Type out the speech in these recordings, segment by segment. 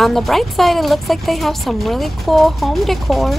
On the bright side, it looks like they have some really cool home decor.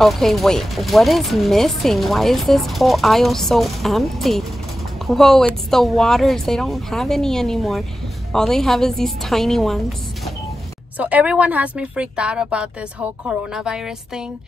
Okay, wait, what is missing? Why is this whole aisle so empty? Whoa, it's the waters. They don't have any anymore. All they have is these tiny ones. So everyone has me freaked out about this whole coronavirus thing.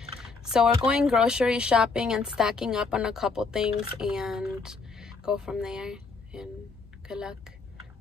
So we're going grocery shopping and stacking up on a couple things and go from there. And good luck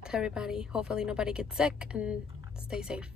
to everybody. Hopefully nobody gets sick and stay safe.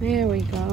There we go.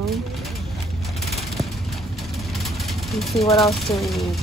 Let's see what else do we need.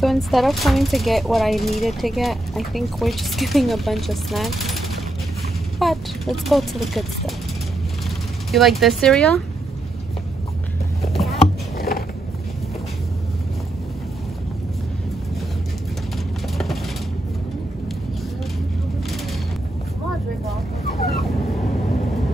So instead of coming to get what I needed to get, I think we're just getting a bunch of snacks. But let's go to the good stuff. You like this cereal?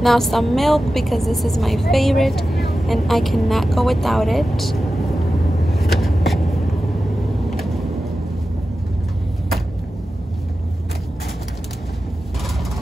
Now some milk because this is my favorite and I cannot go without it.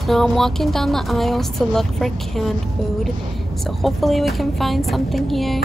Now I'm walking down the aisles to look for canned food. So hopefully we can find something here.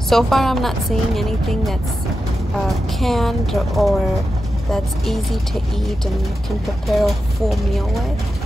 So far I'm not seeing anything that's uh, canned or that's easy to eat and can prepare a full meal with.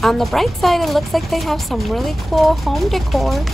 On the bright side, it looks like they have some really cool home decor.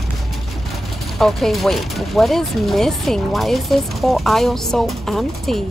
Okay, wait, what is missing? Why is this whole aisle so empty?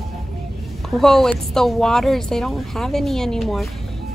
Whoa, it's the waters. They don't have any anymore.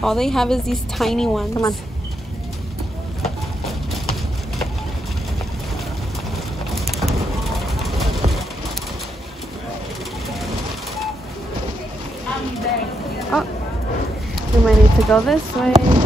All they have is these tiny ones. Come on. Oh, we might need to go this way.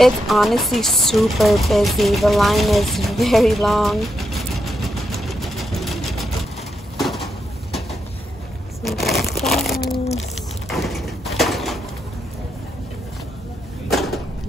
It's honestly super busy. The line is very long.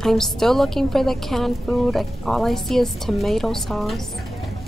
I'm still looking for the canned food. All I see is tomato sauce.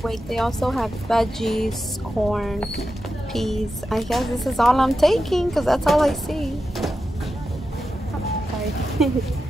Wait, they also have veggies, corn, peas. I guess this is all I'm taking because that's all I see. Sorry.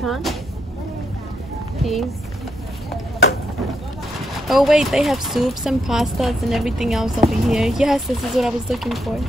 Huh? Peas. Oh wait, they have soups and pastas and everything else over here. Yes, this is what I was looking for.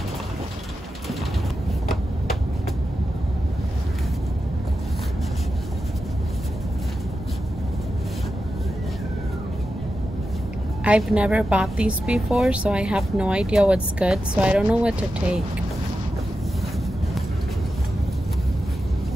I've never bought these before, so I have no idea what's good, so I don't know what to take.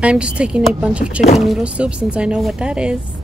I'm just taking a bunch of chicken noodle soup since I know what that is.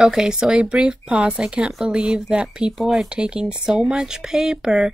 Okay, so a brief pause. I can't believe that people are taking so much paper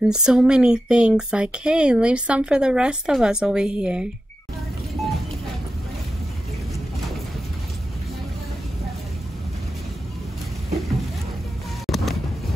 and so many things. Like, hey, leave some for the rest of us over here.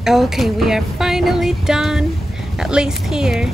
Okay, we are finally done. At least here.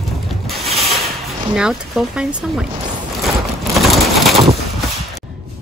Now to go find some wipes.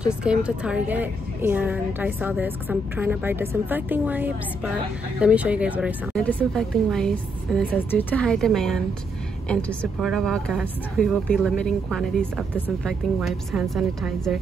Just came to Target and I saw this because I'm trying to buy disinfecting wipes, but let me show you guys what I saw. The disinfecting wipes and it says due to high demand and to support of our guests, we will be limiting quantities of disinfecting wipes, hand sanitizer,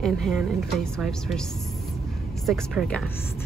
and hand and face wipes for six per guest.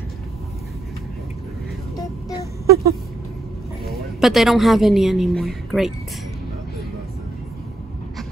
but they don't have any anymore. Great.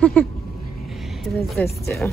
What does this do?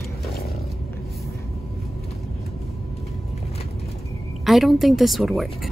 I don't think this would work.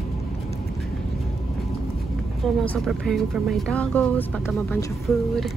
I'm also preparing for my doggos, bought them a bunch of food.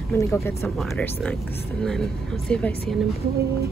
I'm gonna go get some water next and then I'll see if I see an employee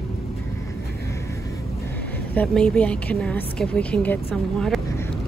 that maybe I can ask if we can get some water.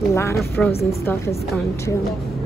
A lot of frozen stuff is gone too.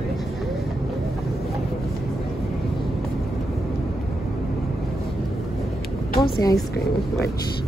Mostly ice cream, which...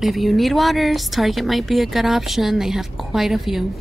if you need waters, Target might be a good option. They have quite a few.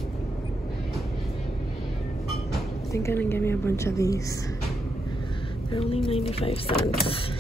They're gonna give me a bunch of these. They're only 95 cents.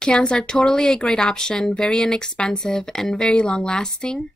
Cans are totally a great option, very inexpensive, and very long lasting.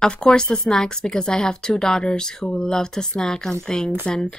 Of course, the snacks, because I have two daughters who love to snack on things and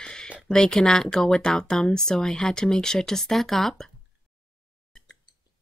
they cannot go without them, so I had to make sure to stack up.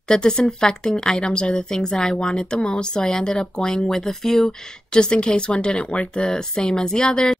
The disinfecting items are the things that I wanted the most, so I ended up going with a few just in case one didn't work the same as the other.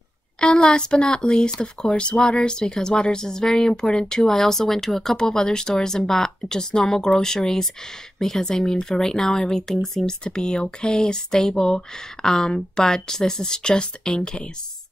And last but not least, of course, Waters, because Waters is very important too. I also went to a couple of other stores and bought just normal groceries because I mean, for right now, everything seems to be okay, stable, um, but this is just in case.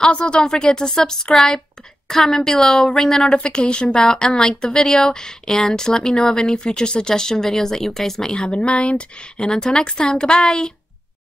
Also, don't forget to subscribe, comment below, ring the notification bell, and like the video, and let me know of any future suggestion videos that you guys might have in mind. And until next time, goodbye!